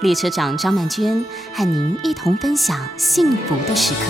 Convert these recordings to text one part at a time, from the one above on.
列车长张曼娟和您一同分享幸福的时刻。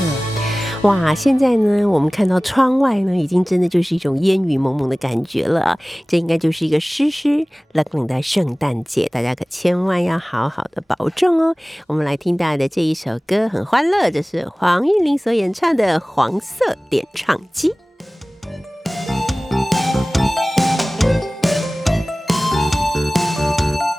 哇，现在呢，我们看到窗外呢，已经真的就是一种烟雨蒙蒙的感觉了。这应该就是一个湿湿冷冷的圣诞节，大家可千万要好好的保重哦。我们来听到的这一首歌很欢乐，这是黄韵玲所演唱的《黄色点唱机》。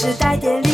是带点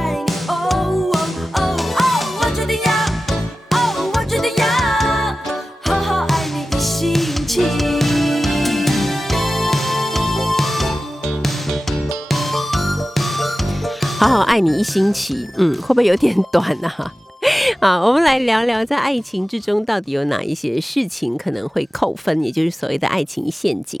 嗯，会不会有点短呢？啊，我们来聊聊在爱情之中到底有哪一些事情可能会扣分，也就是所谓的爱情陷阱。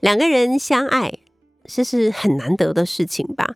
两个人相爱，这是很难得的事情吧？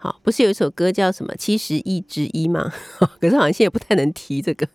好，不是有一首歌叫什么《七十亿之一》吗？可是好像现在不太能提这个。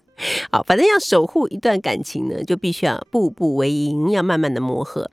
好，反正要守护一段感情呢，就必须要步步为营，要慢慢的磨合，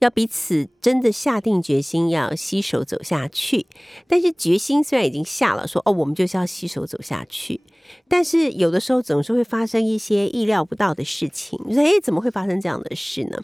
要彼此真的下定决心要携手走下去。但是决心虽然已经下了，说哦，我们就是要携手走下去，但是有的时候总是会发生一些意料不到的事情。你说，哎，怎么会发生这样的事呢？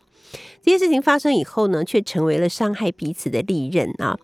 这些事情发生以后呢，却成为了伤害彼此的利刃啊。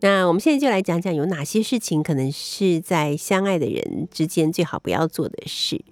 那我们现在就来讲讲有哪些事情可能是在相爱的人之间最好不要做的事。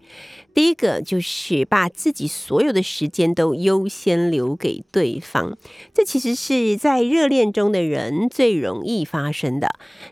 第一个就是把自己所有的时间都优先留给对方，这其实是在热恋中的人最容易发生的。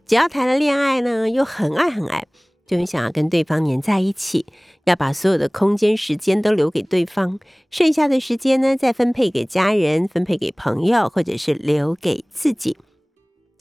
只要谈了恋爱呢，又很爱很爱，就很想要跟对方黏在一起，要把所有的空间时间都留给对方，剩下的时间呢再分配给家人、分配给朋友，或者是留给自己。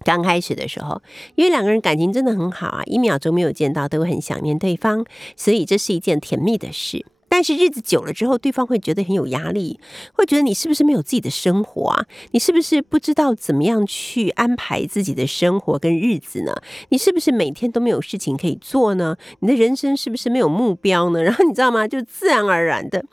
刚开始的时候，因为两个人感情真的很好啊，一秒钟没有见到都会很想念对方，所以这是一件甜蜜的事。但是日子久了之后，对方会觉得很有压力，会觉得你是不是没有自己的生活啊？你是不是不知道怎么样去安排自己的生活跟日子呢？你是不是每天都没有事情可以做呢？你的人生是不是没有目标呢？然后你知道吗？就自然而然的。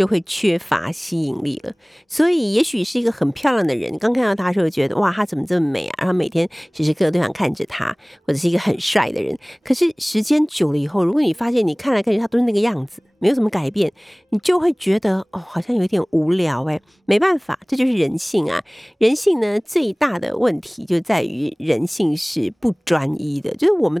就会缺乏吸引力了，所以也许是一个很漂亮的人，刚看到他时候觉得哇，他怎么这么美啊？然后每天时时刻刻都想看着他，或者是一个很帅的人。可是时间久了以后，如果你发现你看来看去他都是那个样子，没有什么改变，你就会觉得哦，好像有一点无聊哎。没办法，这就是人性啊。人性呢最大的问题就在于人性是不专一的，就是我们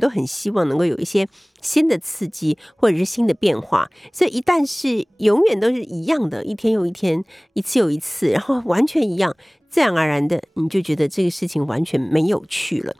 都很希望能够有一些。新的刺激或者是新的变化，所以一旦是永远都是一样的，一天又一天，一次又一次，然后完全一样，自然而然的你就觉得这个事情完全没有趣了。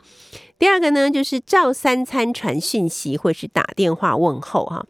第二个呢，就是照三餐传讯息或是打电话问候哈。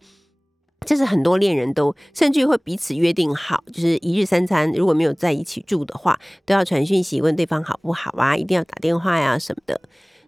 这是很多恋人都甚至会彼此约定好，就是一日三餐，如果没有在一起住的话，都要传讯息问对方好不好啊，一定要打电话呀什么的。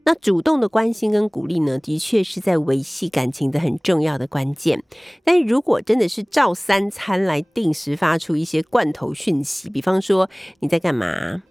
那主动的关心跟鼓励呢，的确是在维系感情的很重要的关键。但如果真的是照三餐来定时发出一些罐头讯息，比方说你在干嘛？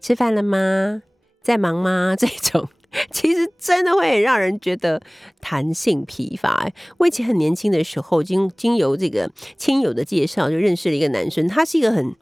吃饭了吗？在忙吗？这种。其实真的会让人觉得弹性疲乏。我以前很年轻的时候，经经由这个亲友的介绍，就认识了一个男生。他是一个很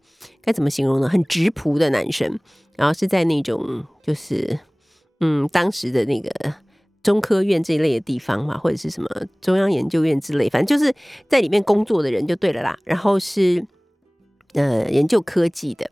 该怎么形容呢？很直朴的男生。然后是在那种就是嗯，当时的那个中科院这一类的地方嘛，或者是什么中央研究院之类，反正就是在里面工作的人就对了啦。然后是呃研究科技的。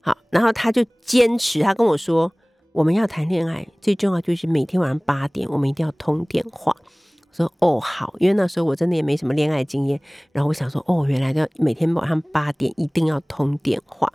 好，然后他就坚持，他跟我说。我们要谈恋爱，最重要就是每天晚上八点，我们一定要通电话。我说哦好，因为那时候我真的也没什么恋爱经验，然后我想说哦，原来要每天晚上八点一定要通电话。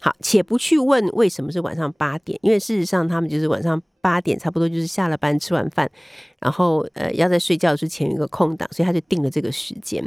好，且不去问为什么是晚上八点，因为事实上他们就是晚上八点，差不多就是下了班吃完饭，然后呃要在睡觉之前有一个空档，所以他就定了这个时间。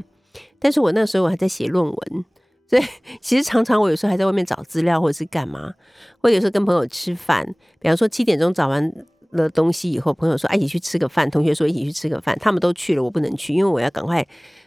但是我那时候我还在写论文。所以 其实常常我有时候还在外面找资料，或者是干嘛，或者有时候跟朋友吃饭。比方说七点钟找完了东西以后，朋友说一起去吃个饭，同学说一起去吃个饭，他们都去了，我不能去，因为我要赶快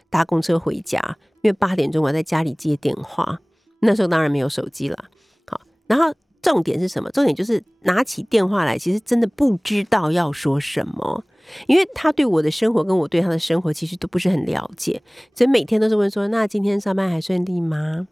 搭公车回家，因为八点钟我在家里接电话。那时候当然没有手机了。好，然后重点是什么？重点就是拿起电话来，其实真的不知道要说什么。因为他对我的生活跟我对他的生活其实都不是很了解，所以每天都是问说：“那今天上班还顺利吗？”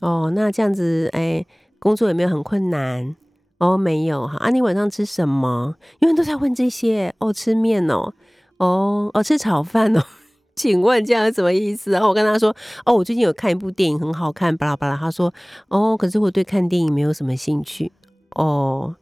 哦，那这样子，哎，工作有没有很困难？哦，没有哈。啊，你晚上吃什么？因为都在问这些。哦，吃面哦，哦，哦，吃炒饭哦。请问这样什么意思？然后我跟他说：“哦，我最近有看一部电影，很好看。”巴拉巴拉。他说：“哦，可是我对看电影没有什么兴趣。”哦，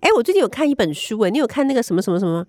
哎，我最近有看一本书，哎，你有看那个什么什么什么？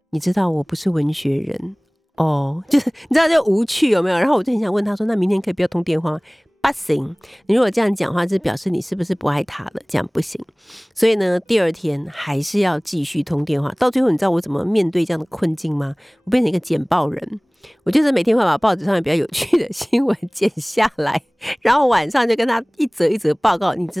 你知道我不是文学人哦，就是你知道就无趣有没有？然后我就很想问他说：“那明天可以不要通电话？”不行，你如果这样讲话，就表示你是不是不爱他了？这样不行。所以呢，第二天还是要继续通电话。到最后，你知道我怎么面对这样的困境吗？我变成一个简报人。我就是每天会把报纸上面比较有趣的新闻剪下来，然后晚上就跟他一则一则报告，你知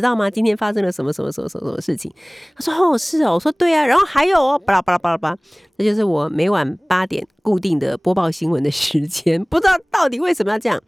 道吗？今天发生了什么什么什么什么什么事情？他说：“哦，是哦。”我说：“对啊。”然后还有哦，巴拉巴拉巴拉巴拉，这就是我每晚八点固定的播报新闻的时间。不知道到底为什么要这样？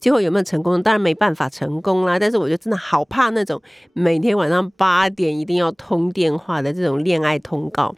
最后有没有成功？当然没办法成功啦。但是我就真的好怕那种每天晚上八点一定要通电话的这种恋爱通告。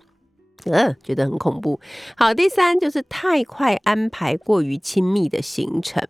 呃，觉得很恐怖。好，第三就是太快安排过于亲密的行程。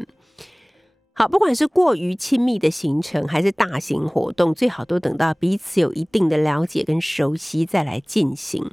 好，不管是过于亲密的行程，还是大型活动，最好都等到彼此有一定的了解跟熟悉再来进行。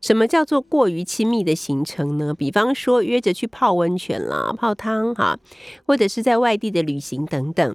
什么叫做过于亲密的行程呢？比方说约着去泡温泉啦、泡汤哈，或者是在外地的旅行等等。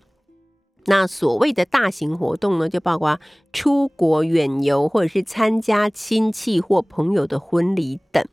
那所谓的大型活动呢，就包括出国远游，或者是参加亲戚或朋友的婚礼等。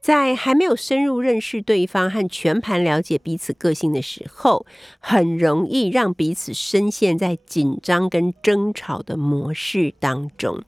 在还没有深入认识对方和全盘了解彼此个性的时候，很容易让彼此深陷在紧张跟争吵的模式当中。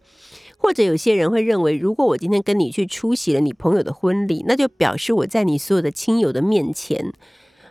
或者有些人会认为，如果我今天跟你去出席了你朋友的婚礼，那就表示我在你所有的亲友的面前，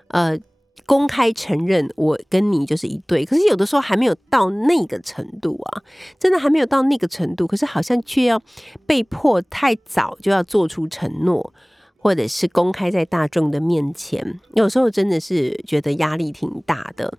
呃。公开承认我跟你就是一对，可是有的时候还没有到那个程度啊，真的还没有到那个程度，可是好像却要被迫太早就要做出承诺，或者是公开在大众的面前，有时候真的是觉得压力挺大的。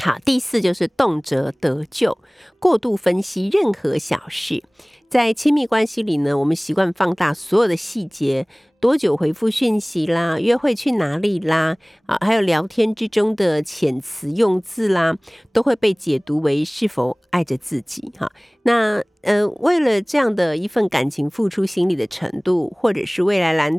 好，第四就是动辄得咎，过度分析任何小事。在亲密关系里呢，我们习惯放大所有的细节，多久回复讯息啦，约会去哪里啦，啊，还有聊天之中的遣词用字啦，都会被解读为是否爱着自己。哈，那呃，为了这样的一份感情付出心力的程度，或者是未来蓝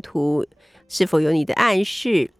图，是否有你的暗示？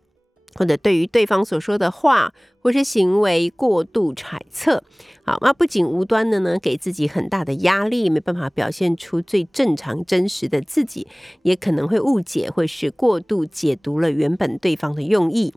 或者对于对方所说的话或是行为过度揣测，好，那不仅无端的呢给自己很大的压力，没办法表现出最正常真实的自己，也可能会误解或是过度解读了原本对方的用意。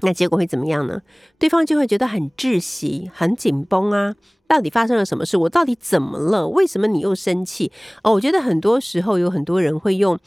那结果会怎么样呢？对方就会觉得很窒息、很紧绷啊。到底发生了什么事？我到底怎么了？为什么你又生气？哦，我觉得很多时候有很多人会用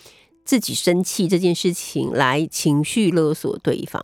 自己生气这件事情来情绪勒索对方。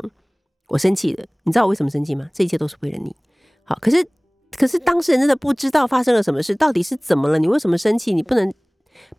我生气了，你知道我为什么生气吗？这一切都是为了你。好，可是可是当事人真的不知道发生了什么事，到底是怎么了？你为什么生气？你不能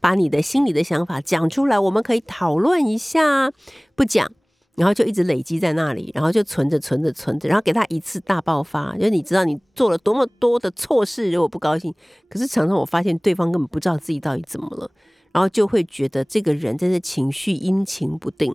把你的心里的想法讲出来，我们可以讨论一下。不讲。然后就一直累积在那里，然后就存着存着存着，然后给他一次大爆发。就你知道你做了多么多的错事，如果不高兴，可是常常我发现对方根本不知道自己到底怎么了，然后就会觉得这个人真的情绪阴晴不定，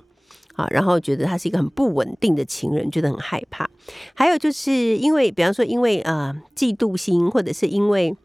啊，然后觉得他是一个很不稳定的情人，觉得很害怕。还有就是因为，比方说因为呃嫉妒心，或者是因为。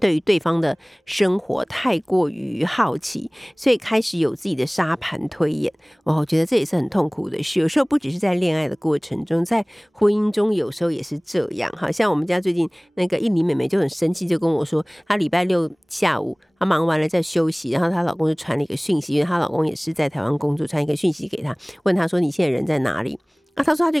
对于对方的生活太过于好奇，所以开始有自己的沙盘推演。哇，我觉得这也是很痛苦的事。有时候不只是在恋爱的过程中，在婚姻中有时候也是这样。好像我们家最近那个印尼妹妹就很生气，就跟我说，她礼拜六下午她忙完了在休息，然后她老公就传了一个讯息，因为她老公也是在台湾工作，传一个讯息给她，问她说你现在人在哪里？啊，他说他就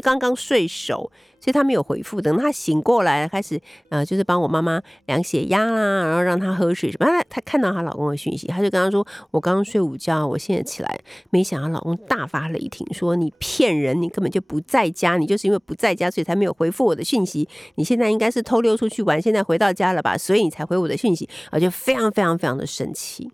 刚刚睡熟，所以他没有回复。等他醒过来，开始呃，就是帮我妈妈量血压啦，然后让她喝水什么。他他看到她老公的讯息，他就跟他说：“我刚刚睡午觉，我现在起来。”没想到老公大发雷霆，说：“你骗人，你根本就不在家，你就是因为不在家，所以才没有回复我的讯息。你现在应该是偷溜出去玩，现在回到家了吧？所以你才回我的讯息。”我就非常非常非常的生气。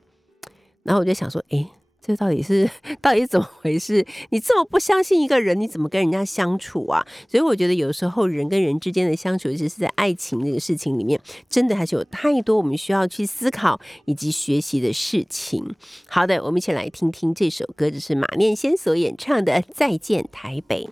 然后我就想说：“哎。”这到底是 到底怎么回事？你这么不相信一个人，你怎么跟人家相处啊？所以我觉得有时候人跟人之间的相处，尤其是在爱情这个事情里面，真的还是有太多我们需要去思考以及学习的事情。好的，我们一起来听听这首歌，这是马念先所演唱的《再见台北》。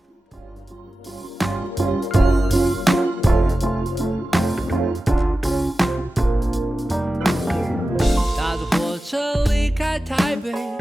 搭着火车离开台北。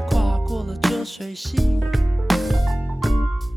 水溪，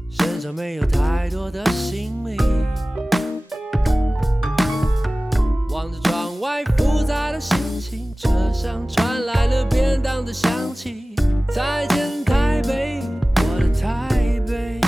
身上没有太多的行李，望着窗外复杂的心情，车上传来了便当的香气。再见台北，我的台北。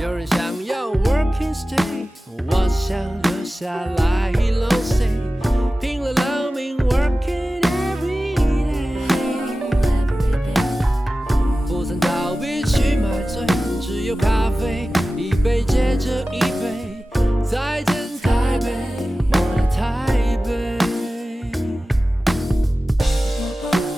有人想要 working stay，我想留下来 long stay，拼了老命 working。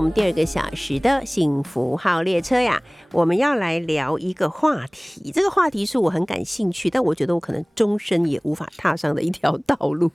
我们第二个小时的幸福号列车呀。我们要来聊一个话题，这个话题是我很感兴趣，但我觉得我可能终身也无法踏上的一条道路。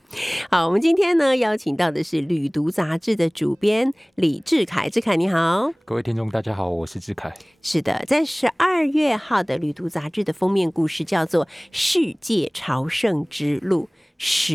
好，我们今天呢邀请到的是《旅读》杂志的主编李志凯，志凯你好，各位听众大家好，我是志凯。是的，在十二月号的《旅读》杂志的封面故事叫做《世界朝圣之路十》，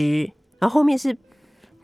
然后后面是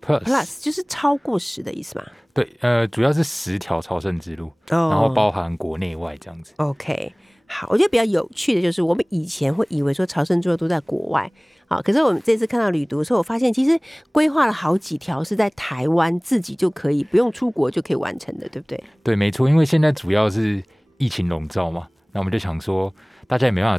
Plus，就是超过十的意思嘛？对，呃，主要是十条朝圣之路，然后包含国内外这样子。OK，好，我觉得比较有趣的就是，我们以前会以为说朝圣之路都在国外，好，可是我们这次看到旅读的时候，我发现其实规划了好几条是在台湾自己就可以不用出国就可以完成的，对不对？对，没错，因为现在主要是疫情笼罩嘛，那我们就想说，大家也没办法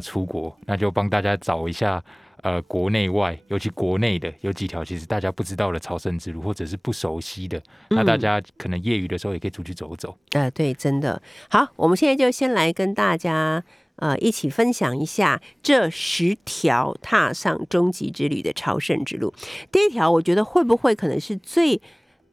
出国，那就帮大家找一下。呃，国内外，尤其国内的有几条，其实大家不知道的朝圣之路，或者是不熟悉的，那大家可能业余的时候也可以出去走走。呃，对，真的好，我们现在就先来跟大家呃一起分享一下这十条踏上终极之旅的朝圣之路。第一条，我觉得会不会可能是最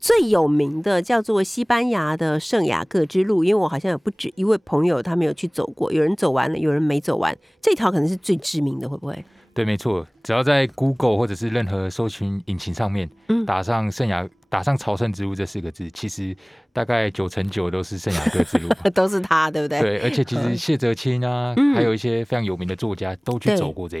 最有名的，叫做西班牙的圣雅各之路？因为我好像有不止一位朋友他没有去走过，有人走完了，有人没走完，这条可能是最知名的，会不会？对，没错，只要在 Google 或者是任何搜寻引擎上面打上“圣雅”。打上“朝圣之路”这四个字，其实大概九成九都是圣雅各之路，都是他，对不对？对，而且其实谢哲青啊，还有一些非常有名的作家都去走过这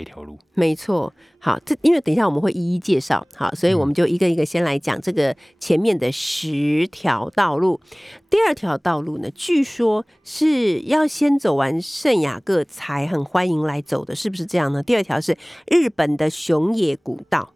一条路。没错，好，这因为等一下我们会一一介绍，好，所以我们就一个一个先来讲这个前面的十条道路。第二条道路呢，据说是要先走完圣雅各才很欢迎来走的，是不是这样呢？第二条是日本的熊野古道。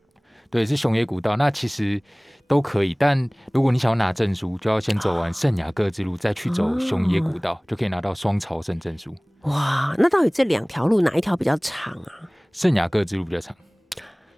对，是熊野古道。那其实都可以，但如果你想要拿证书，就要先走完圣雅各之路，再去走熊野古道，就可以拿到双朝圣证书。哇，那到底这两条路哪一条比较长啊？圣雅各之路比较长，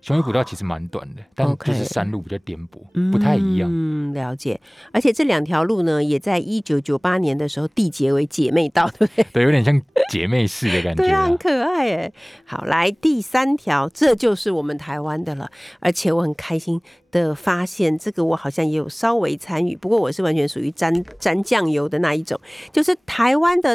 熊野古道其实蛮短的，但就是山路比较颠簸，不太一样。嗯，了解。而且这两条路呢，也在一九九八年的时候缔结为姐妹道，对不对？对，有点像姐妹市的感觉、对啊，啊很。可爱哎。好，来第三条，这就是我们台湾的了。而且我很开心的发现，这个我好像也有稍微参与，不过我是完全属于沾沾酱油的那一种。就是台湾的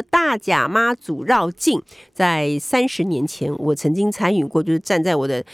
大甲妈祖绕境，在三十年前，我曾经参与过，就是站在我的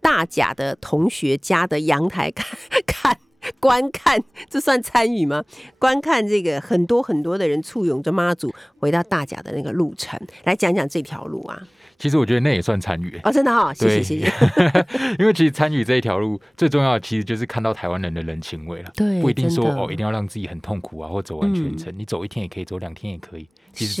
大甲的同学家的阳台看 看。观看，这算参与吗？观看这个很多很多的人簇拥着妈祖回到大甲的那个路程，来讲讲这条路啊。其实我觉得那也算参与、哦，真的哈、谢谢对谢谢。因为其实参与这一条路最重要的，其实就是看到台湾人的人情味了。对不一定说哦，一定要让自己很痛苦啊，或走完全程。你走一天也可以，走两天也可以。其实，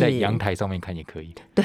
在是阳台上面看也可以。对，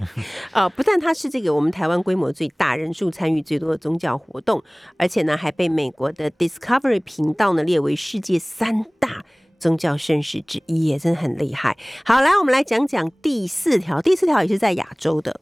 呃，不但它是这个我们台湾规模最大、人数参与最多的宗教活动，而且呢，还被美国的 Discovery 频道呢列为世界三大宗教盛事之一，也真的很厉害。好，来，我们来讲讲第四条，第四条也是在亚洲的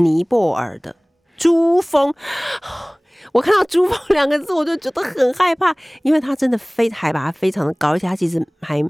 尼泊尔的珠峰。我看到“珠峰”两个字，我就觉得很害怕，因为它真的非海拔非常的高，而且它其实还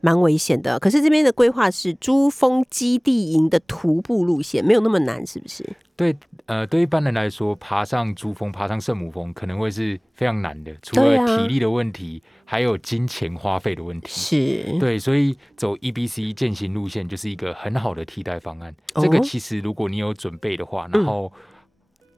蛮危险的。可是这边的规划是珠峰基地营的徒步路线，没有那么难，是不是？对，呃，对一般人来说，爬上珠峰、爬上圣母峰可能会是非常难的，除了体力的问题，还有金钱花费的问题。是，对，所以走 EBC 践行路线就是一个很好的替代方案。哦这个其实如果你有准备的话，然后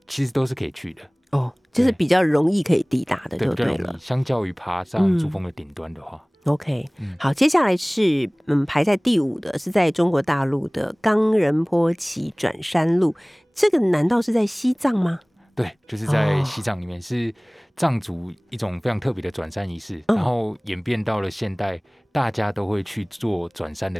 其实都是可以去的，哦，就是比较容易可以抵达的，就对了。相较于爬上珠嗯峰的顶端的话，OK，嗯好，接下来是嗯排在第五的，是在中国大陆的冈仁波齐转山路，这个难道是在西藏吗？对，就是在哦西藏里面是藏族一种非常特别的转山仪式，嗯然后演变到了现代，大家都会去做转山的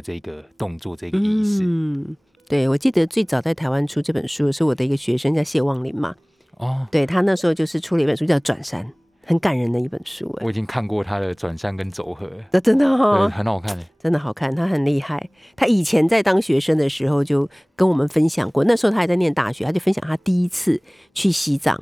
这个动作，这个仪式。嗯，对，我记得最早在台湾出这本书的是我的一个学生叫谢望林嘛，哦，对他那时候就是出了一本书叫《转山》，很感人的一本书哎，我已经看过他的转山跟走合，那真的对，哈、很好看的。真的好看，他很厉害。他以前在当学生的时候就跟我们分享过，那时候他还在念大学，他就分享他第一次去西藏，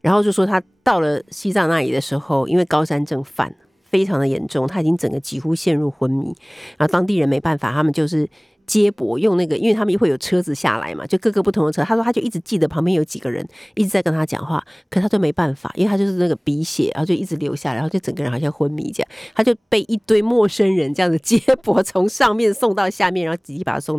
然后就说他到了西藏那里的时候，因为高山症犯非常的严重，他已经整个几乎陷入昏迷，然后当地人没办法，他们就是。接驳用那个，因为他们会有车子下来嘛，就各个不同的车。他说他就一直记得旁边有几个人一直在跟他讲话，可他就没办法，因为他就是那个鼻血，然后就一直流下来，然后就整个人好像昏迷这样。他就被一堆陌生人这样子接驳，从上面送到下面，然后直接把他送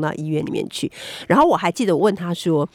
到医院里面去。然后我还记得我问他说。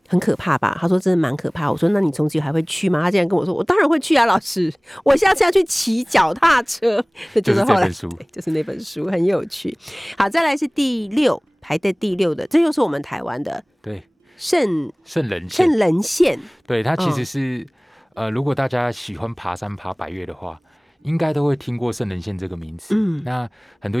很可怕吧？他说真的蛮可怕。我说那你从此以后还会去吗？他竟然跟我说我当然会去啊，老师，我下次要去骑脚踏车。这就就是是后来就是那本书很有趣。好，再来是第六排在第六的，这又是我们台湾的对，圣圣人圣，人线。对，它其嗯。实是、呃，如果大家喜欢爬山、爬百越的话，应该都会听过圣人线这个名词。嗯。那很多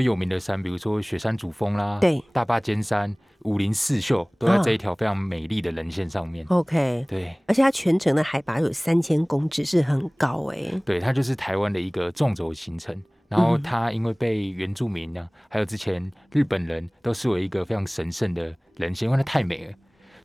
有名的山，比如说雪山主峰啦，对。大坝尖山、武林四秀，都在啊这一条非常美丽的人线上面。OK，对，而且它全程的海拔有三千公尺，是很高哎、对，它就是台湾的一个纵轴行程。然后嗯它因为被原住民呢、还有之前日本人都视为一个非常神圣的人线，因为它太美了，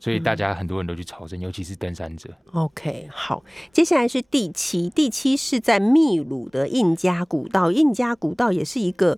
所以大嗯家很多人都去朝圣，尤其是登山者。OK，好，接下来是第七，第七是在秘鲁的印加古道，印加古道也是一个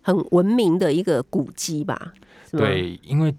很文明的一个古迹吧？对，因为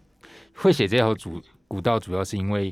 会写这条主古道，主要是因为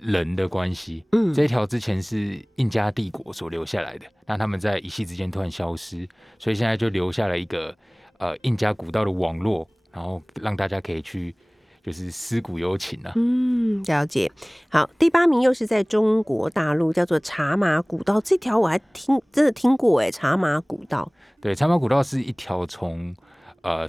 人的关系。嗯这一条之前是印加帝国所留下来的，那他们在一夕之间突然消失，所以现在就留下了一个呃印加古道的网络，然后让大家可以去就是思古幽情啊。嗯，了解。好，第八名又是在中国大陆，叫做茶马古道，这条我还听真的听过哎，茶马古道。对，茶马古道是一条从呃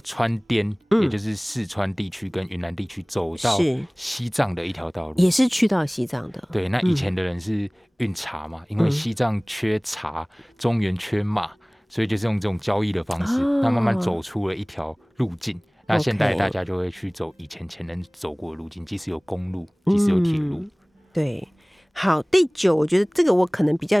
川滇，嗯。也就是四川地区跟云南地区走到西藏的一条道路。也是去到西藏的，对，那嗯以前的人是运茶嘛，因为嗯西藏缺茶，中原缺马，所以就是用这种交易的方式，哦那慢慢走出了一条路径。那现在大家就会去走以前前人走过的路径，即使有公路，即使有铁路。嗯。对，好，第九，我觉得这个我可能比较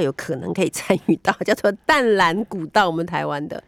有可能可以参与到，叫做淡蓝古道，我们台湾的。对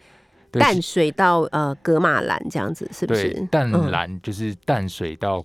淡水到呃格马兰这样子，是不是？对，？淡嗯。蓝就是淡水到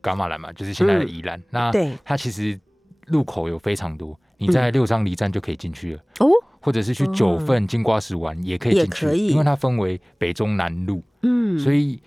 噶玛兰嘛，就是现在的宜兰。那它其实路口有非常多，你在六张犁站就可以进去了，哦，或者是去九份金瓜石玩也可以也进去，以因为它分为北中南路，嗯，所以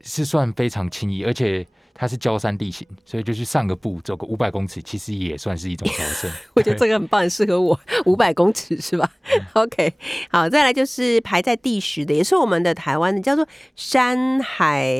是算非常轻易，而且它是焦山地形，所以就去上个步，走个五百公尺，其实也算是一种朝圣。我觉得这个很棒，很适合我，五百公尺是吧？OK，好，再来就是排在第十的，也是我们的台湾的，叫做山海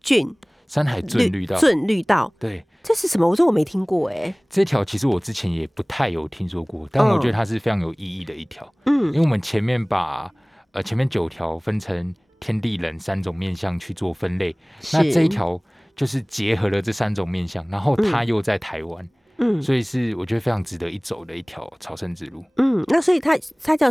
郡山海圳绿道，圳绿道，对。这是什么？我说我没听过哎、这条其实我之前也不太有听说过，但我觉得它是非常有意义的一条。嗯因为我们前面把呃前面九条分成天地人三种面向去做分类，那这一条就是结合了这三种面向，然后他又在台湾，嗯所以是我觉得非常值得一走的一条朝圣之路。嗯，那所以它它叫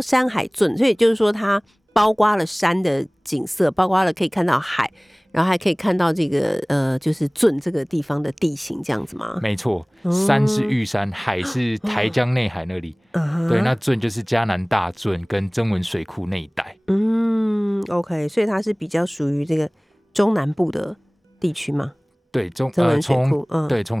山海圳，所以就是说它包括了山的景色，包括了可以看到海，然后还可以看到这个呃，就是圳这个地方的地形这样子吗？没错，哦山是玉山，海是台江内海那里。嗯对，那圳就是嘉南大圳跟曾文水库那一带。嗯，OK，所以它是比较属于这个中南部的地区吗。对，从呃从，嗯，对从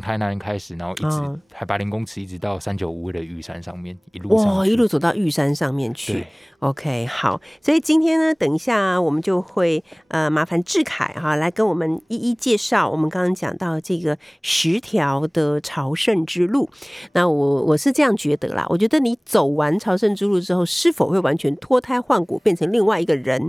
台南开始，然后一直哦海拔零公尺，一直到三九五的玉山上面，一路上哇，一路走到玉山上面去。OK，好，所以今天呢，等一下我们就会呃麻烦志凯哈来跟我们一一介绍我们刚刚讲到这个十条的朝圣之路。那我我是这样觉得啦，我觉得你走完朝圣之路之后，是否会完全脱胎换骨变成另外一个人，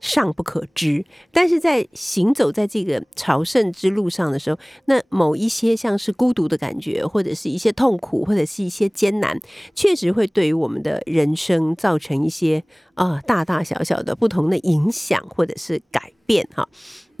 尚不可知。但是在行走在这个朝圣之路上的时候，那某一些像是孤独的感觉，或者是一些痛苦，或者是一些艰难，确实会对于我们的人生造成一些啊、大大小小的不同的影响或者是改变哈。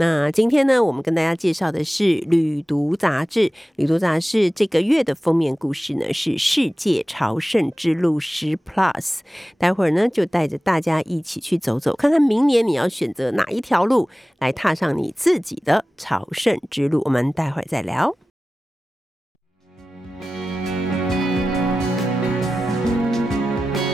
那今天呢，我们跟大家介绍的是《旅读》杂志，《旅读》杂志这个月的封面故事呢是世界朝圣之路十 Plus。待会儿呢，就带着大家一起去走走，看看明年你要选择哪一条路来踏上你自己的朝圣之路。我们待会儿再聊。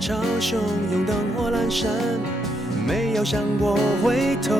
潮汹涌，灯火阑珊，没有想过回头。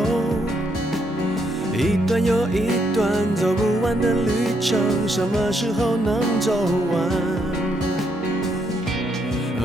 一段又一段走不完的旅程，什么时候能走完？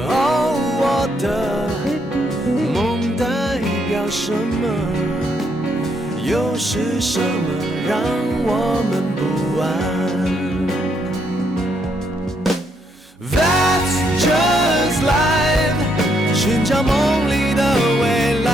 哦，我的梦代表什么？又是什么让我们不安梦里的未来。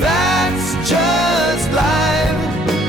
That's just life，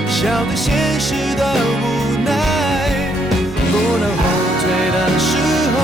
笑对现实的无奈。不能后退的时候，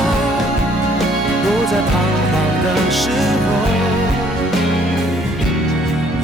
不再彷徨的时候，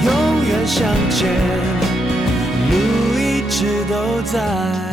永远向前，路一直都在。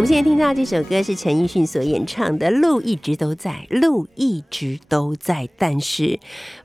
我们现在听到这首歌是陈奕迅所演唱的《路一直都在》，路一直都在，但是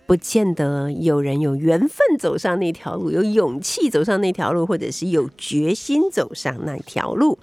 不见得有人有缘分走上那条路，有勇气走上那条路，或者是有决心走上那条路。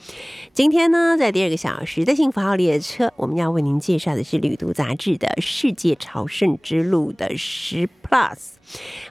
今天呢，在第二个小时的幸福号列车，我们要为您介绍的是《旅读》杂志的世界朝圣之路的十 Plus。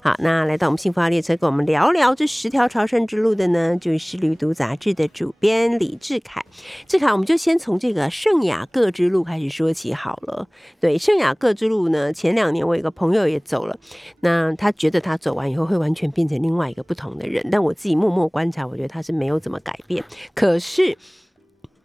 好，那来到我们幸福号列车，跟我们聊聊这十条朝圣之路的呢，就是《旅读》杂志的主编李志凯。志凯，我们就先从这个圣雅各之路开始说起好了。对，圣雅各之路呢，前两年我有个朋友也走了，那他觉得他走完以后会完全变成另外一个不同的人，但我自己默默观察，我觉得他是没有怎么改变。可是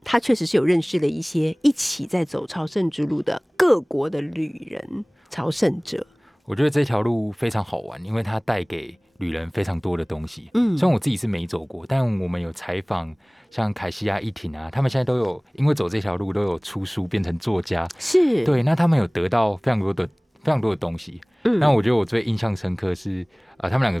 他确实是有认识了一些一起在走朝圣之路的各国的旅人、朝圣者。我觉得这条路非常好玩，因为它带给旅人非常多的东西。嗯虽然我自己是没走过，但我们有采访像凯西亚、一婷啊，他们现在都有因为走这条路都有出书，变成作家。是，对，那他们有得到非常多的非常多的东西。嗯那我觉得我最印象深刻是，呃，他们两个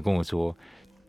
跟我说，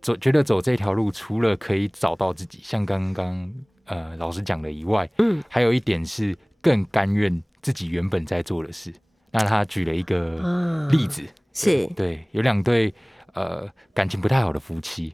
走觉得走这条路，除了可以找到自己，像刚刚呃老师讲的以外，嗯，还有一点是更甘愿自己原本在做的事。那他举了一个啊例子，是对，有两对呃感情不太好的夫妻，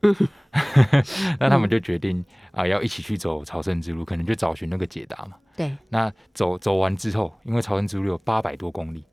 那他们就决定啊、要一起去走朝圣之路，可能就找寻那个解答嘛。对，那走走完之后，因为朝圣之路有八百多公里，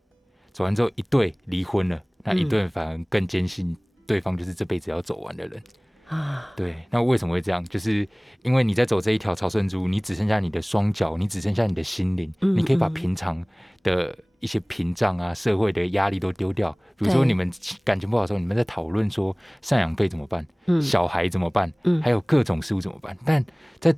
走完之后一对离婚了，那一对反而更坚信对方就是这辈子要走完的人。啊，对，那为什么会这样？就是因为你在走这一条朝圣之路，你只剩下你的双脚，你只剩下你的心灵，嗯你可以把嗯平常的一些屏障啊、社会的压力都丢掉。比如说你们感情不好的时候，你们在讨论说赡养费怎么办，嗯小孩怎么办，嗯还有各种事物怎么办。但在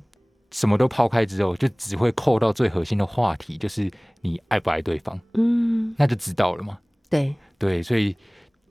什么都抛开之后，就只会扣到最核心的话题，就是你爱不爱对方，嗯，那就知道了嘛。对，对，所以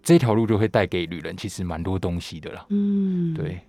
这条路就会带给旅人其实蛮多东西的啦。嗯，对，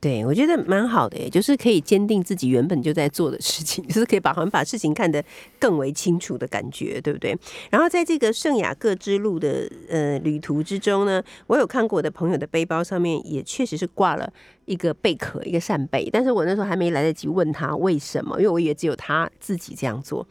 对，我觉得蛮好的耶，就是可以坚定自己原本就在做的事情，就是可以把好像把事情看得更为清楚的感觉，对不对？然后在这个圣雅各之路的呃旅途之中呢，我有看过我的朋友的背包上面也确实是挂了一个贝壳，一个扇贝，但是我那时候还没来得及问他为什么，因为我以为只有他自己这样做。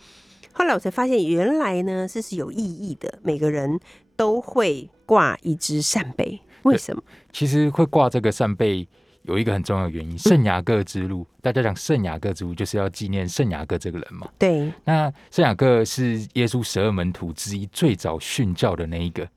后来我才发现，原来呢这是有意义的，每个人都会挂一只扇贝，为什么？其实会挂这个扇贝有一个很重要的原因，圣雅各之路，大家讲圣雅各之路就是要纪念圣雅各这个人嘛。对，那圣雅各是耶稣十二门徒之一，最早训教的那一个。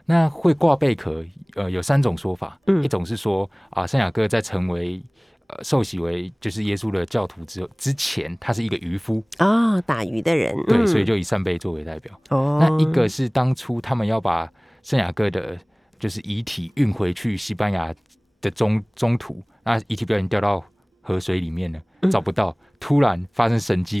那会挂贝壳，呃，有三种说法。嗯一种是说啊，圣雅各在成为呃受洗为就是耶稣的教徒之后之前，他是一个渔夫，哦，打鱼的人，对，嗯所以就以扇贝作为代表。哦，那一个是当初他们要把圣雅各的，就是遗体运回去西班牙的中中途，那遗体不小心掉到河水里面了，嗯找不到，突然发生神迹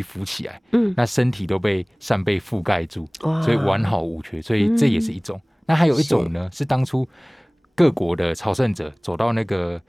浮起来，嗯，那身体都被扇贝覆盖住，所以完好无缺，所以这也是一种。那还有一种呢，是当初各国的朝圣者走到那个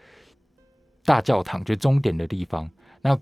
大教堂，就终点的地方，那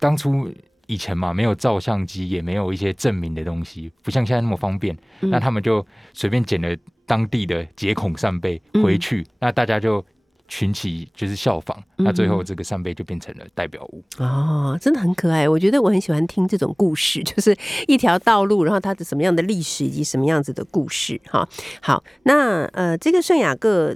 当初。以前嘛，没有照相机，也没有一些证明的东西，不像现在那么方便。嗯那他们就随便捡了当地的节孔扇贝嗯回去，那大家就群起就是效仿，嗯那最后这个扇贝就变成了代表物。哦，真的很可爱。我觉得我很喜欢听这种故事，就是一条道路，然后它的什么样的历史以及什么样子的故事。哈，好，那呃，这个圣雅各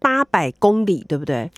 八百公里，对不对？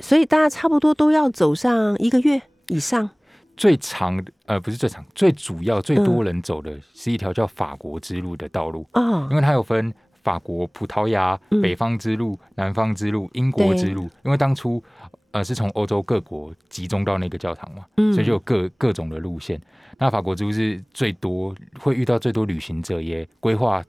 所以大家差不多都要走上一个月以上。最长呃不是最长，最主要最多人走的是一条叫法国之路的道路，哦因，为它有分法国、葡萄牙、嗯北方之路、南方之路、英国之路。因为当初呃是从欧洲各国集中到那个教堂嘛，嗯所以就有各各种的路线。那法国之路是最多会遇到最多旅行者，也规划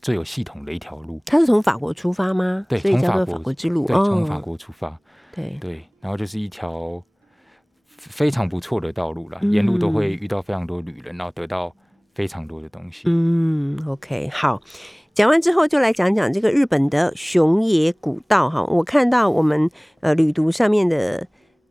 最有系统的一条路。它是从法国出发吗？对从法国法国之路。对，哦从法国出发，对，对，然后就是一条非常不错的道路啦，嗯沿路都会遇到非常多旅人，然后得到非常多的东西。嗯，OK，好。讲完之后，就来讲讲这个日本的熊野古道哈。我看到我们呃旅途上面的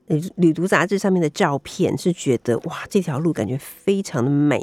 呃旅途杂志上面的照片，是觉得哇，这条路感觉非常的美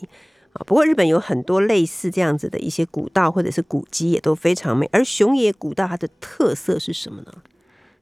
啊。不过日本有很多类似这样子的一些古道或者是古迹，也都非常美。而熊野古道它的特色是什么呢？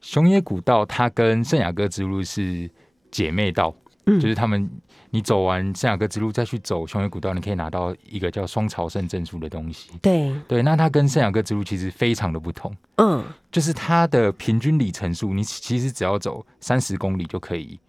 熊野古道它跟圣雅各之路是姐妹道，嗯就是他们你走完圣雅各之路再去走雄伟古道，你可以拿到一个叫双朝圣证书的东西。对，对，那它跟圣雅各之路其实非常的不同，嗯，就是它的平均里程数，你其实只要走三十公里就可以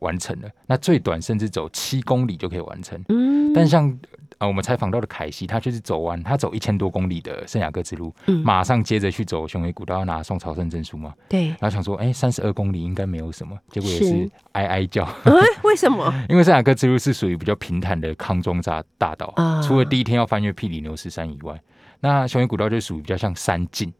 完成了，那最短甚至走七公里就可以完成。嗯，但像呃我们采访到的凯西，他就是走完他走一千多公里的圣雅各之路，嗯马上接着去走雄伟古道，要拿宋朝圣证书嘛。对，然后想说，哎、三十二公里应该没有什么，结果也是是哀哀叫。啊，为什么？因为圣雅各之路是属于比较平坦的康庄大大道，啊除了第一天要翻越毗里牛斯山以外，那雄伟古道就属于比较像山径，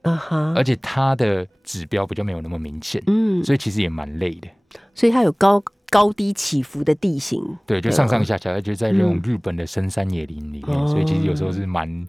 啊哈，而且它的指标比较没有那么明显，嗯，所以其实也蛮累的。所以它有高高低起伏的地形。对，就上上下下，而且在那种嗯日本的深山野林里面，哦所以其实有时候是蛮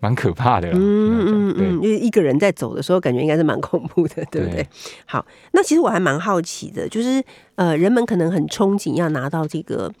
蛮可怕的啦。嗯嗯嗯嗯，因为一个人在走的时候，感觉应该是蛮恐怖的，对不对？对好，那其实我还蛮好奇的，就是呃，人们可能很憧憬要拿到这个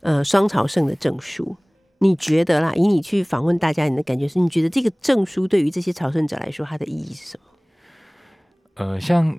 呃双朝圣的证书。你觉得啦？以你去访问大家，你的感觉是，你觉得这个证书对于这些朝圣者来说，它的意义是什么？呃，像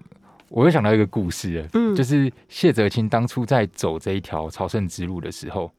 我又想到一个故事，嗯就是谢哲青当初在走这一条朝圣之路的时候，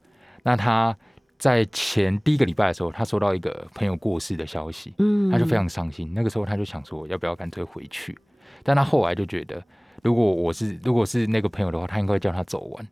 那他在前第一个礼拜的时候，他收到一个朋友过世的消息，嗯他就非常伤心。那个时候他就想说，要不要干脆回去？但他后来就觉得，如果我是如果是那个朋友的话，他应该会叫他走完。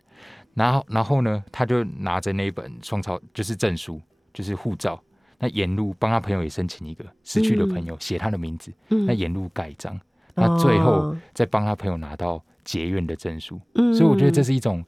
然后然后呢，他就拿着那一本双朝就是证书，就是护照，那沿路帮他朋友也申请一个失去的朋友写他的名字，嗯那沿路盖章，那最后哦再帮他朋友拿到结怨的证书。嗯所以我觉得这是一种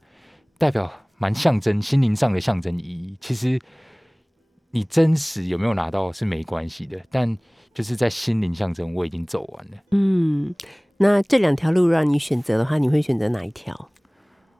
代表蛮象征心灵上的象征意义。其实你真实有没有拿到是没关系的，但就是在心灵象征，我已经走完了。嗯，那这两条路让你选择的话，你会选择哪一条？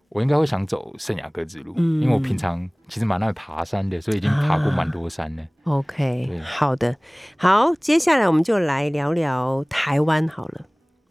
我应该会想走圣雅各之路，嗯因为我平常其实蛮爱爬山的，所以已经爬过蛮多山了。OK，好的，好，接下来我们就来聊聊台湾好了。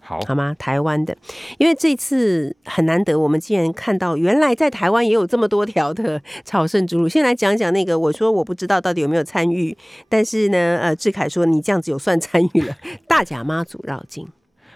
好，好吗？台湾的，因为这次很难得，我们竟然看到原来在台湾也有这么多条的 朝圣之路。先来讲讲那个，我说我不知道到底有没有参与，但是呢，呃，志凯说你这样子有算参与了 大甲妈祖绕境。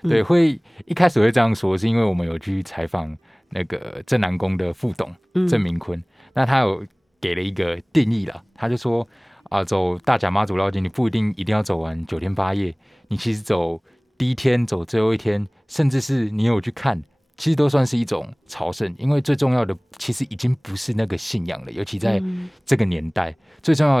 对，会一开始会这样说，是因为我们有去采访那个正南宫的副董嗯郑明坤，那他有给了一个定义了，他就说啊，走大甲妈祖绕境，你不一定一定要走完九天八夜，你其实走第一天，走最后一天，甚至是你有去看。其实都算是一种朝圣，因为最重要的其实已经不是那个信仰了，尤其在嗯这个年代，最重要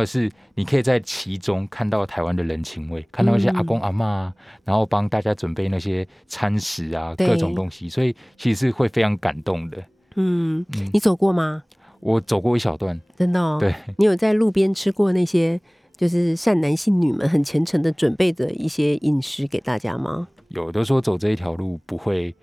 的是你可以在其中看到台湾的人情味，看到一些嗯阿公阿妈啊，然后帮大家准备那些餐食啊，各种东西，所以其实是会非常感动的。嗯，嗯你走过吗？我走过一小段，真的哦。对，你有在路边吃过那些就是善男信女们很虔诚的准备的一些饮食给大家吗？有的说走这一条路不会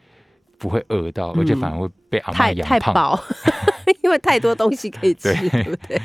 不会饿到，嗯而且反而会被养胖。太饱，因为太多东西可以吃，对对不对？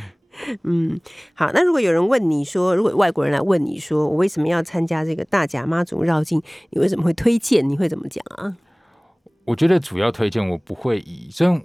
嗯，好。那如果有人问你说，如果外国人来问你说，我为什么要参加这个大甲妈祖绕境？你为什么会推荐？你会怎么讲啊？我觉得主要推荐我不会以，虽然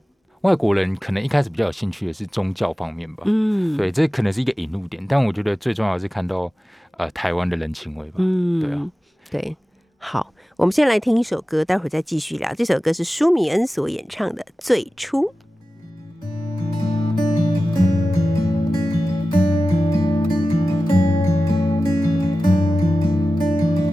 外国人可能一开始比较有兴趣的是宗教方面吧，嗯，对，这可能是一个引路点，但我觉得最重要的是看到呃台湾的人情味吧。嗯，对啊，对。好，我们先来听一首歌，待会儿再继续聊。这首歌是舒米恩所演唱的《最初》。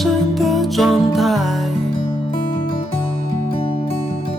神的状态，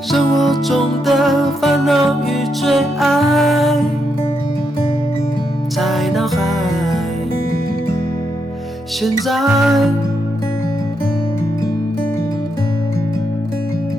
生活中的烦恼与最爱，在脑海，现在。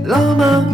浪漫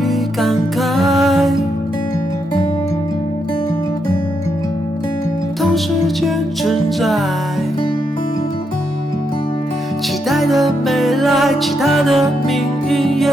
其他的命运也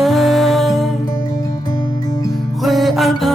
会安排。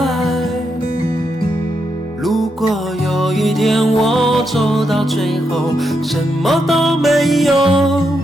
如果有一天我走到最后，什么都没有。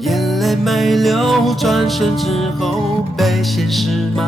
眼泪没流，转身之后被现实埋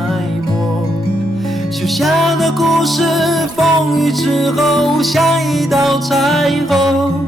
没。写下的故事，风雨之后像一道彩虹，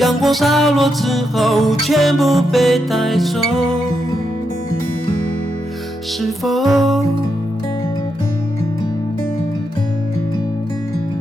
阳光洒落之后，全部被带走。是否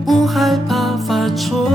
不害怕犯错？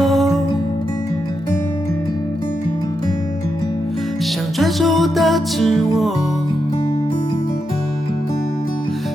想追逐的自我，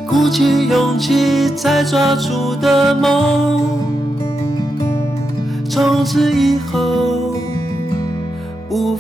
鼓起勇气才抓住的梦，从此以后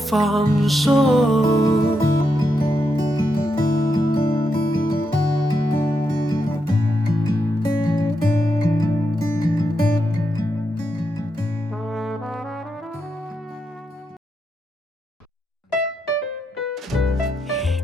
放手。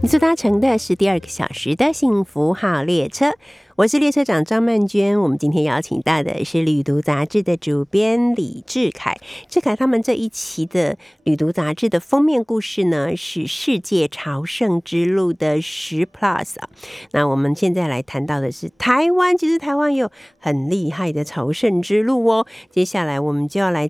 你所搭乘的是第二个小时的幸福号列车，我是列车长张曼娟。我们今天邀请到的是《旅读》杂志的主编李志凯。志凯他们这一期的《旅读》杂志的封面故事呢，是世界朝圣之路的十 Plus 啊。那我们现在来谈到的是台湾，其实台湾有很厉害的朝圣之路哦。接下来我们就要来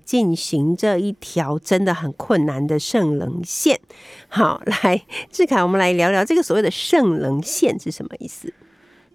进行这一条真的很困难的圣棱线。好，来志凯，我们来聊聊这个所谓的圣棱线是什么意思？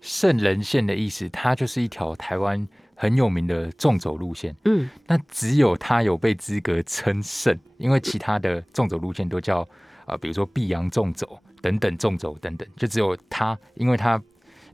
圣人线的意思，它就是一条台湾很有名的纵走路线。嗯，那只有它有被资格称圣，因为其他的纵走路线都叫呃，比如说碧阳纵走等等纵走等等，就只有它，因为它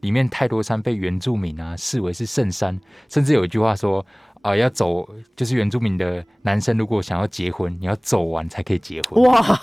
里面太多山被原住民啊视为是圣山，甚至有一句话说啊、要走就是原住民的男生如果想要结婚，你要走完才可以结婚。哇，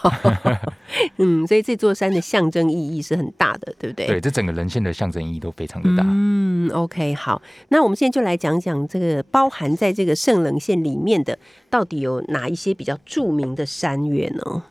嗯，所以这座山的象征意义是很大的，对不对？对，这整个人线的象征意义都非常的大。嗯，OK，好，那我们现在就来讲讲这个包含在这个圣棱线里面的，到底有哪一些比较著名的山岳呢？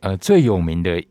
呃，最有名的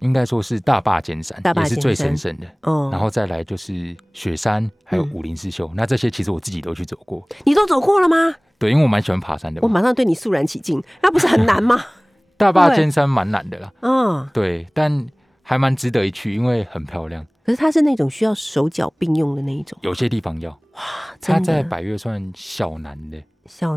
应该说是大坝尖山，也是最神圣的。哦，然后再来就是雪山，还有嗯武林四秀。那这些其实我自己都去走过，你都走过了吗？对，因为我蛮喜欢爬山的我嘛。马上对你肃然起敬，那不是很难吗？大坝尖山蛮难的啦，嗯，对，但还蛮值得一去，因为很漂亮。可是它是那种需要手脚并用的那一种，有些地方要，哇它在百越算小难的，小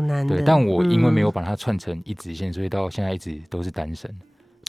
难的。对。但我因为没有嗯把它串成一直线，所以到现在一直都是单身。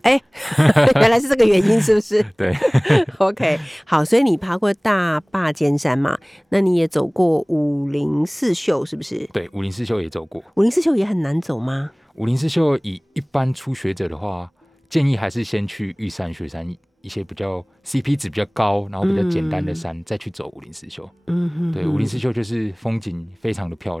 原来是这个原因，是不是？对，OK，好，所以你爬过大坝尖山嘛？那你也走过武林四秀，是不是？对，武林四秀也走过。武林四秀也很难走吗？武林四秀以一般初学者的话，建议还是先去玉山、雪山一些比较 CP 值比较高，然后比较简单的山，再去走武林四秀。嗯哼对，武林四秀就是风景非常的漂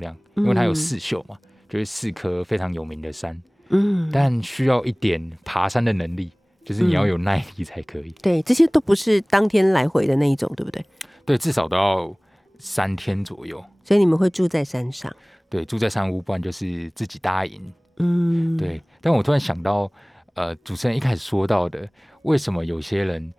亮，因为它有四秀嘛，就是四颗非常有名的山，嗯，但需要一点爬山的能力，就是你要有耐力才可以。对，这些都不是当天来回的那一种，对不对？对，至少都要三天左右。所以你们会住在山上。对，住在山屋，不然就是自己搭营。嗯，，对，但我突然想到，呃，主持人一开始说到的，为什么有些人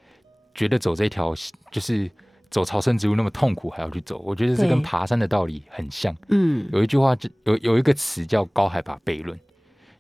觉得走这条就是走朝圣之路那么痛苦，还要去走？我觉得这跟爬山的道理很像。嗯，有一句话就有有一个词叫高海拔悖论，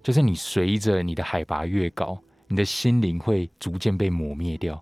就是你随着你的海拔越高，你的心灵会逐渐被磨灭掉，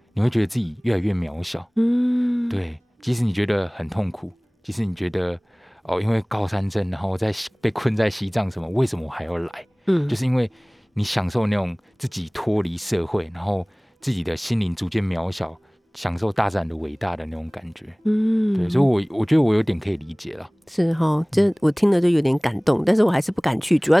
你会觉得自己越来越渺小。嗯，对，即使你觉得很痛苦，即使你觉得哦，因为高山症，然后在被困在西藏什么，为什么我还要来？嗯，就是因为你享受那种自己脱离社会，然后自己的心灵逐渐渺小，享受大自然的伟大的那种感觉。嗯，对，所以我我觉得我有点可以理解了。是哈，这我听了就有点感动，但是我还是不敢去，主要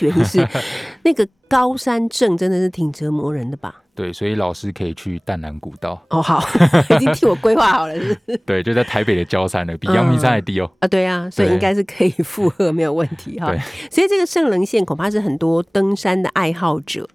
原因是 那个高山症真的是挺折磨人的吧？对，所以老师可以去淡南古道，哦，好，已经替我规划好了，是是？对，就在台北的焦山了，比阳明山还低哦。啊，对啊，所以应该是可以负荷，没有问题哈对。所以这个圣棱线恐怕是很多登山的爱好者，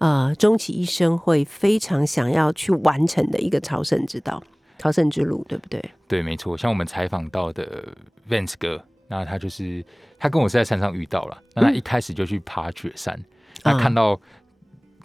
呃，终其一生会非常想要去完成的一个朝圣之道、朝圣之路，对不对？对，没错，像我们采访到的 Vance 哥，那他就是他跟我是在山上遇到了，那他一开始就去爬雪山，他看到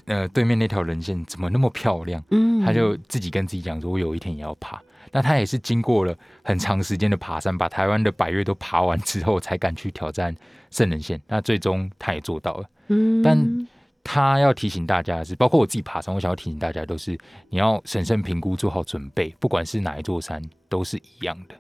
呃对面那条人线怎么那么漂亮，嗯他就自己跟自己讲说，我有一天也要爬。那他也是经过了很长时间的爬山，把台湾的百越都爬完之后，才敢去挑战圣人线。那最终他也做到了。嗯但他要提醒大家的是，包括我自己爬山，我想要提醒大家，都是你要审慎评估，做好准备，不管是哪一座山，都是一样的，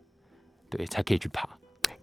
对，才可以去爬。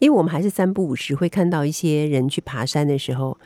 因为我们还是三不五时会看到一些人去爬山的时候，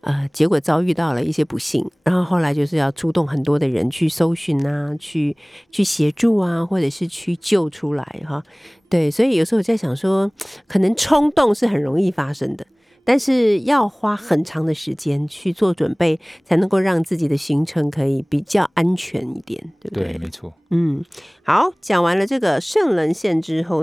呃，结果遭遇到了一些不幸，然后后来就是要出动很多的人去搜寻啊，去去协助啊，或者是去救出来哈。对，所以有时候我在想说，可能冲动是很容易发生的。但是要花很长的时间去做准备，才能够让自己的行程可以比较安全一点，对不对，没错。嗯，好，讲完了这个圣人线之后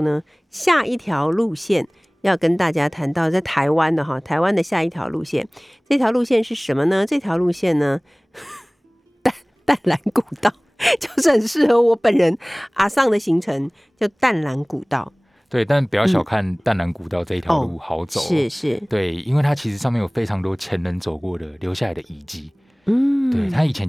呢，下一条路线要跟大家谈到在台湾的哈，台湾的下一条路线，这条路线是什么呢？这条路线呢，淡淡蓝古道，就是很适合我本人阿尚的行程，叫淡蓝古道，对，但不要小看淡南古道这一条路好走、是是，对，因为它其实上面有非常多前人走过的留下来的遗迹。嗯，对，它以前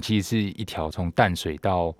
其实是一条从淡水到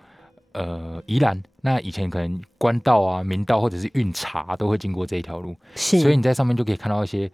呃宜兰，那以前可能官道啊、民道或者是运茶都会经过这一条路，是，所以你在上面就可以看到一些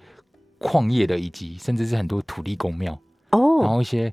矿业的遗迹，甚至是很多土地公庙，然哦，后一些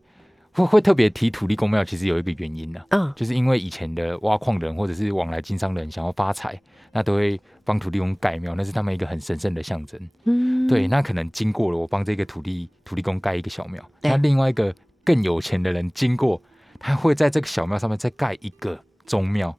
会会特别提土地公庙，其实有一个原因呢、嗯，就是因为以前的挖矿人或者是往来经商人想要发财，那都会帮土地公盖庙，那是他们一个很神圣的象征。嗯，对，那可能经过了，我帮这个土地土地公盖一个小庙，那另外一个更有钱的人经过，他会在这个小庙上面再盖一个宗庙。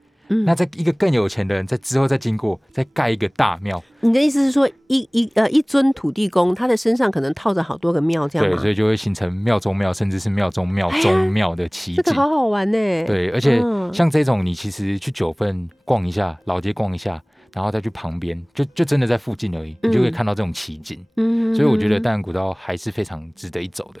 嗯那在一个更有钱的人在之后再经过，再盖一个大庙，你的意思是说，一一呃一尊土地公，他的身上可能套着好多个庙，这样对，所以就会形成庙中庙，甚至是庙中庙哎中庙的奇景。这个好好玩呢。，对，而且嗯像这种，你其实去九份逛一下，老街逛一下，然后再去旁边，就就真的在附近而已，你就可以嗯看到这种奇景。嗯所以我觉得淡水古道还是非常值得一走的。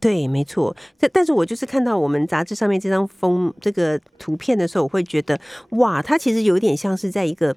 对，没错。但但是我就是看到我们杂志上面这张封这个图片的时候，我会觉得哇，它其实有点像是在一个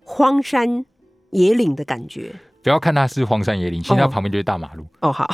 荒山野岭的感觉。不要看它是荒山野岭，其实它哦旁边就是大马路。哦，好，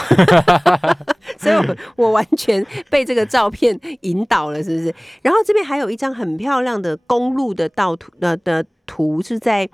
所以我我完全被这个照片引导了，是不是？然后这边还有一张很漂亮的公路的道图的的图，是在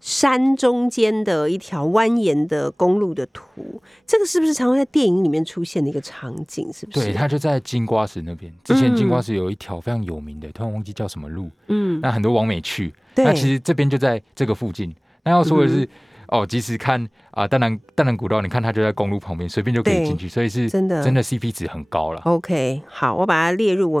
山中间的一条蜿蜒的公路的图。这个是不是常常在电影里面出现的一个场景？是不是？对，它就在金瓜石那边。之前嗯金瓜石有一条非常有名的，突然忘记叫什么路，嗯，那很多网美去。对，那其实这边就在这个附近。那要说的是，哦，即使看啊，淡南淡南古道，你看它就在公路旁边，随便就可以进去，所以是真的真的 CP 值很高了。OK，好，我把它列入我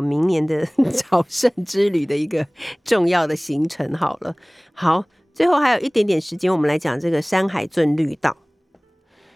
明年的 朝圣之旅的一个重要的行程好了。好，最后还有一点点时间，我们来讲这个山海圳绿道。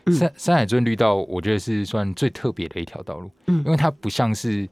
嗯山山海圳绿道，我觉得是算最特别的一条道路，嗯因为它不像是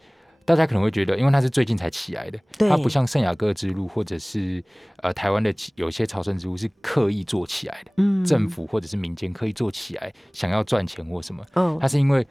大家可能会觉得，因为它是最近才起来的，对它不像圣雅各之路或者是呃台湾的有些朝圣之路是刻意做起来的，嗯政府或者是民间刻意做起来，想要赚钱或什么，哦它是因为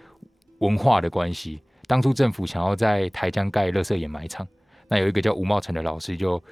文化的关系，当初政府想要在台江盖垃圾掩埋场，那有一个叫吴茂成的老师就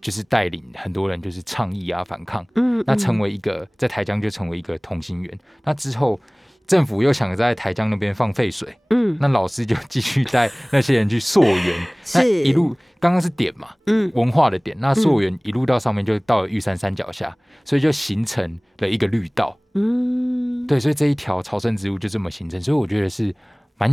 就是带领很多人就是倡议啊反抗。嗯那成为为一个在台江就成为一个同心圆。那之后，政府又想在台江那边放废水，嗯。那老师就继续带那些人去溯源，那是。一路刚刚是点嘛，嗯。文化的点，那溯源一路到上面就到了玉山山脚下，所以就形成了一个绿道。嗯，对，所以这一条朝圣之路就这么形成，所以我觉得是蛮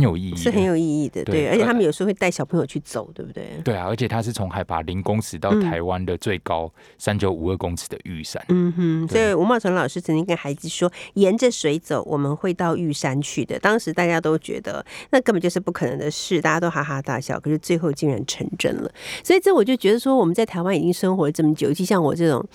有意义的，是很有意义的，对，而且他们有时候会带小朋友去走，对不对？对啊，而且它是从海拔零公尺到嗯台湾的最高三九五二公尺的玉山。嗯哼，所以吴茂成老师曾经跟孩子说，沿着水走，我们会到玉山去的。当时大家都觉得那根本就是不可能的事，大家都哈哈大笑。可是最后竟然成真了。所以这我就觉得说，我们在台湾已经生活了这么久，尤其像我这种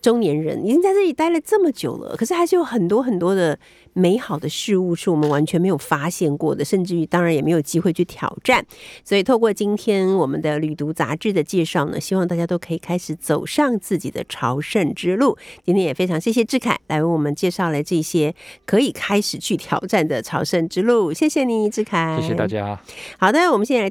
中年人，已经在这里待了这么久了，可是还是有很多很多的美好的事物是我们完全没有发现过的，甚至于当然也没有机会去挑战。所以透过今天我们的旅读杂志的介绍呢，希望大家都可以开始走上自己的朝圣之路。今天也非常谢谢志凯来为我们介绍了这些可以开始去挑战的朝圣之路，谢谢你，志凯，谢谢大。家。好的，我们现在来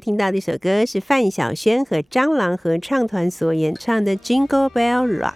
听到的一首歌是范晓萱和蟑螂合唱团所演唱的《Jingle Bell Rock》。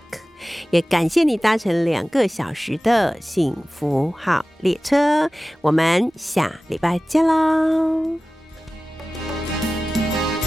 也感谢你搭乘两个小时的幸福号列车，我们下礼拜见喽。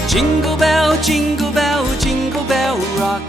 Jingle bell, jingle bell, jingle bell rock.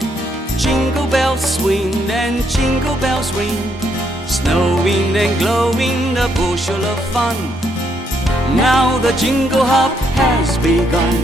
Jingle bells swing and jingle bells ring. Snowing and glowing, a bushel of fun. Now the jingle hop has begun.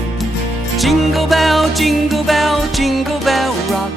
Jingle bell, jingle bell, jingle bell rock.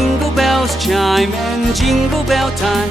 Jingle bells chime and jingle bell time.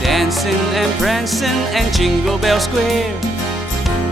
Dancing and prancing and jingle bell square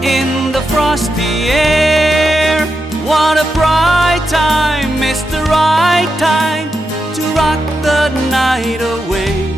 in the frosty air. What a bright time, it's the right time to rock the night away.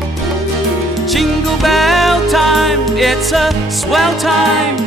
Jingle bell time, it's a swell time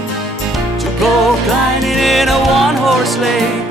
to go gliding in a one horse sleigh.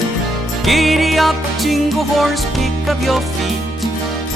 Giddy up, jingle horse, pick up your feet,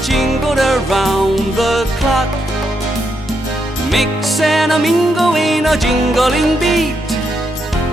jingled around the clock. Mix and a mingle in a jingling beat.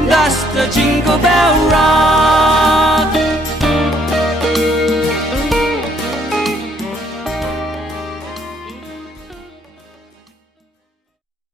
That's the jingle bell run.